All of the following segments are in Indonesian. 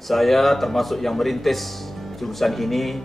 Saya termasuk yang merintis jurusan ini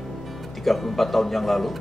34 tahun yang lalu.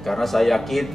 Karena saya yakin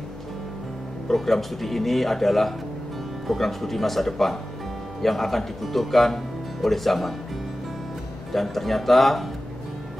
program studi ini adalah program studi masa depan yang akan dibutuhkan oleh zaman. Dan ternyata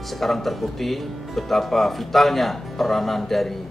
sekarang terbukti betapa vitalnya peranan dari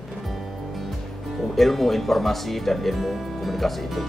ilmu informasi dan ilmu komunikasi itu.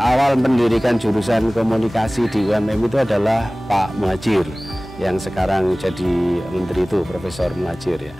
Awal mendirikan jurusan komunikasi di UMM itu adalah Pak Muhajir yang sekarang jadi menteri itu Profesor Muhajir ya.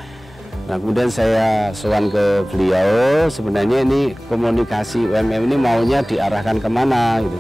Nah kemudian saya sowan ke beliau sebenarnya ini komunikasi UMM ini maunya diarahkan ke mana gitu.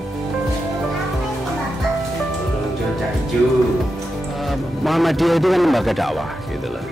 Muhammadiyah itu kan lembaga dakwah gitu loh.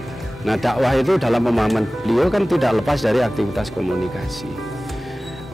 Nah dakwah itu dalam pemahaman beliau kan tidak lepas dari aktivitas komunikasi.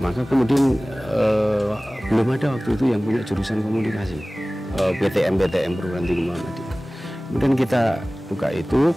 Maka kemudian eh, belum ada waktu itu yang punya jurusan komunikasi eh, PTM PTM perguruan tinggi Muhammadiyah. Kemudian kita buka itu,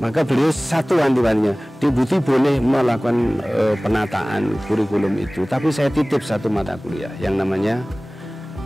maka beliau satu antiwannya, Dibuti boleh melakukan eh, penataan kurikulum itu, tapi saya titip satu mata kuliah yang namanya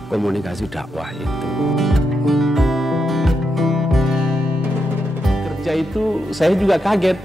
komunikasi dakwah itu. kerja itu saya juga kaget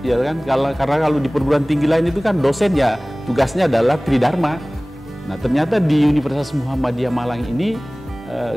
ya kan kalau karena kalau di perguruan tinggi lain itu kan dosen ya tugasnya adalah tridharma. Nah ternyata di Universitas Muhammadiyah Malang ini eh,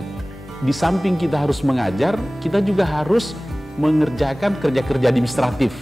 di samping kita harus mengajar kita juga harus mengerjakan kerja-kerja administratif.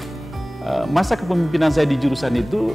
Eh, masa kepemimpinan saya di jurusan itu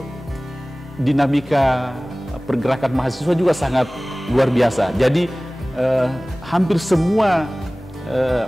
dinamika pergerakan mahasiswa juga sangat luar biasa. Jadi eh, hampir semua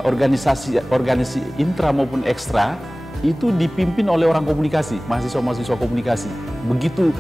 organisasi organisasi intra maupun ekstra itu dipimpin oleh orang komunikasi, mahasiswa-mahasiswa komunikasi. Begitu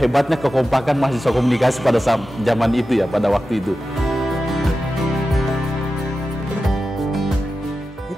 hebatnya kekompakan mahasiswa komunikasi pada zaman itu ya, pada waktu itu.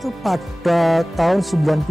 itu pada tahun 95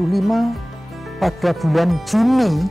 pada bulan Juni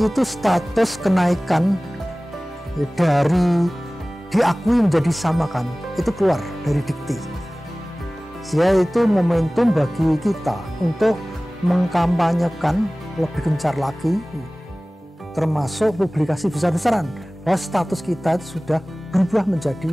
itu status kenaikan dari diakui menjadi samakan itu keluar dari dikti. Sehingga itu momentum bagi kita untuk mengkampanyekan lebih gencar lagi termasuk publikasi besar-besaran bahwa status kita itu sudah berubah menjadi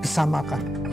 disamakan.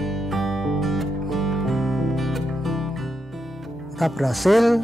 kita berhasil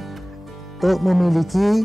untuk memiliki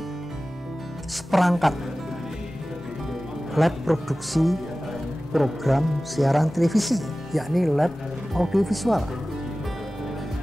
seperangkat lab produksi program siaran televisi, yakni lab audiovisual.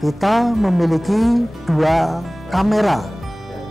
Kita memiliki dua kamera,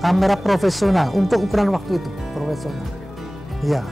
kamera profesional untuk ukuran waktu itu profesional. Ya,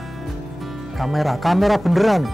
kamera, kamera beneran,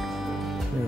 Ya.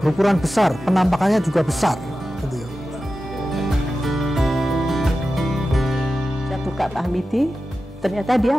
berukuran besar, penampakannya juga besar. Gitu ya. saya buka Pak Hamidi, ternyata dia,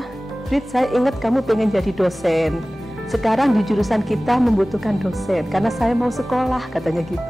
Brit saya ingat kamu pengen jadi dosen. Sekarang di jurusan kita membutuhkan dosen, karena saya mau sekolah, katanya gitu.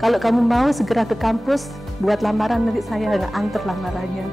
Kalau kamu mau segera ke kampus, buat lamaran nanti saya antar lamarannya.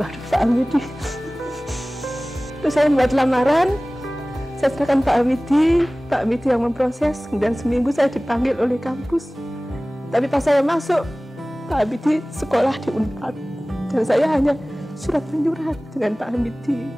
Waduh Pak Hamidi. Terus saya buat lamaran, saya serahkan Pak Hamidi, Pak Hamidi yang memproses, kemudian seminggu saya dipanggil oleh kampus. Tapi pas saya masuk, Pak Hamidi sekolah di UNPAD. Dan saya hanya surat menyurat dengan Pak Hamidi.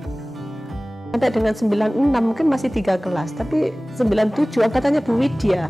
Sampai dengan 96 mungkin masih tiga kelas, tapi 97 angkatannya Bu Widya.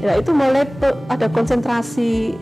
Ya itu mulai ada konsentrasi,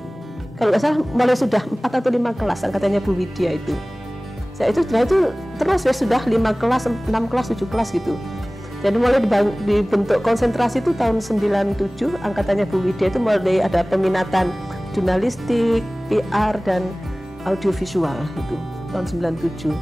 kalau nggak salah mulai sudah 4 atau 5 kelas angkatannya Bu Widya itu. Saya itu setelah itu terus ya sudah 5 kelas, 6 kelas, 7 kelas gitu. Jadi mulai dibentuk konsentrasi itu tahun 97 angkatannya Bu Widya itu mulai ada peminatan jurnalistik, PR dan audiovisual itu tahun 97.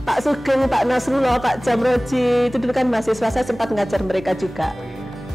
Pak Sugeng, Pak Nasrullah, Pak Jamroji itu dulu kan mahasiswa saya sempat ngajar mereka juga.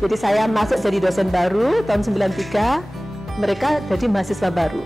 Jadi saya masuk jadi dosen baru tahun 93, mereka jadi mahasiswa baru.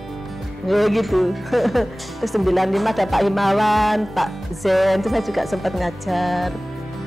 Ya gitu. Terus 95 ada Pak Himawan, Pak Zen, itu saya juga sempat ngajar.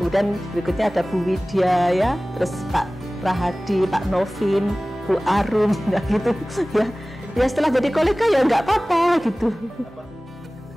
Kemudian berikutnya ada Bu Widya ya, terus Pak Rahadi, Pak Novin, Bu Arum, ya gitu. Ya, ya setelah jadi kolega ya nggak apa-apa gitu.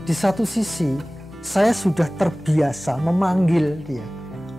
di satu sisi saya sudah terbiasa memanggil dia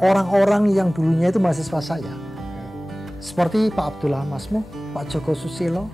orang-orang yang dulunya itu mahasiswa saya seperti Pak Abdullah Masmu, Pak Joko Susilo,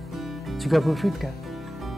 juga Bu Fida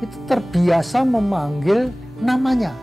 itu terbiasa memanggil namanya.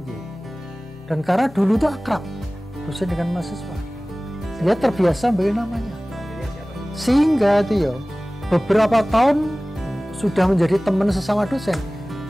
Gitu. Dan karena dulu itu akrab dosen dengan mahasiswa. Dia terbiasa beri namanya. Sehingga itu ya beberapa tahun sudah menjadi teman sesama dosen.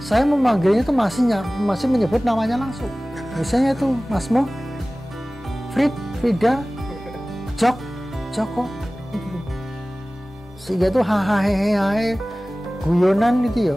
Saya memanggilnya itu masih masih menyebut namanya langsung. Misalnya itu Mas Mo, Frid, Frida, Jok, Joko. Gitu. Sehingga itu hahaha guyonan itu ya.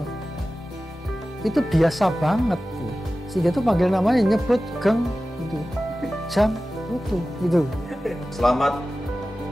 Itu biasa banget tuh. sehingga itu panggil namanya nyebut geng itu jam itu itu selamat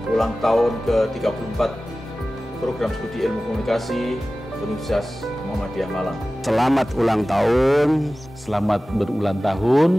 ulang tahun ke 34 program studi ilmu komunikasi Universitas Muhammadiyah Malang. Selamat ulang tahun. Selamat berulang tahun.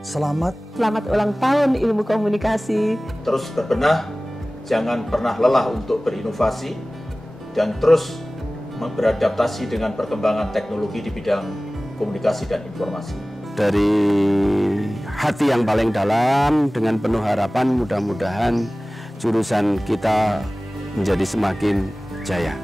Selamat. Selamat ulang tahun ilmu komunikasi. Terus berbenah jangan pernah lelah untuk berinovasi dan terus beradaptasi dengan perkembangan teknologi di bidang komunikasi dan informasi. Dari hati yang paling dalam dengan penuh harapan mudah-mudahan jurusan kita menjadi semakin jaya.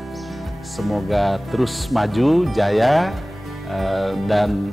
Semoga terus maju, jaya, eh, dan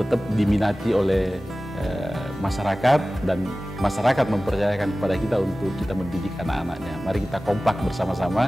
tetap diminati oleh eh, masyarakat dan masyarakat mempercayakan kepada kita untuk kita mendidik anak-anaknya. Mari kita kompak bersama-sama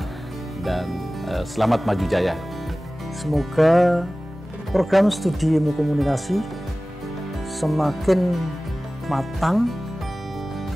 dan uh, selamat maju jaya. Semoga program studi ilmu komunikasi semakin matang,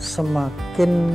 semakin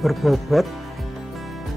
berbobot,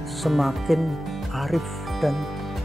semakin arif dan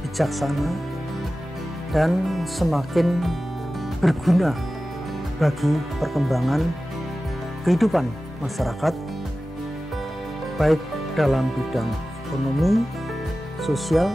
bijaksana, dan semakin berguna bagi perkembangan kehidupan masyarakat, baik dalam bidang ekonomi, sosial,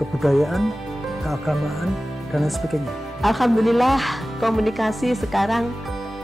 kebudayaan, keagamaan, dan lain sebagainya. Alhamdulillah komunikasi sekarang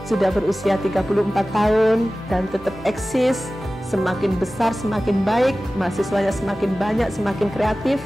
sudah berusia 34 tahun dan tetap eksis, semakin besar semakin baik, mahasiswanya semakin banyak, semakin kreatif,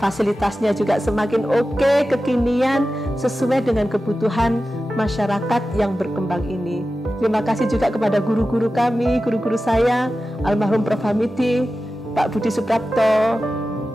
fasilitasnya juga semakin oke, okay, kekinian, sesuai dengan kebutuhan masyarakat yang berkembang ini. Terima kasih juga kepada guru-guru kami, guru-guru saya, almarhum Prof. Hamidi, Pak Budi Suprapto,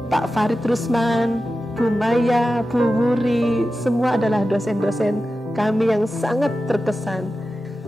Pak Farid Rusman, Bu Maya, Bu Wuri, semua adalah dosen-dosen kami yang sangat terkesan.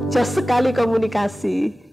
Jos sekali komunikasi.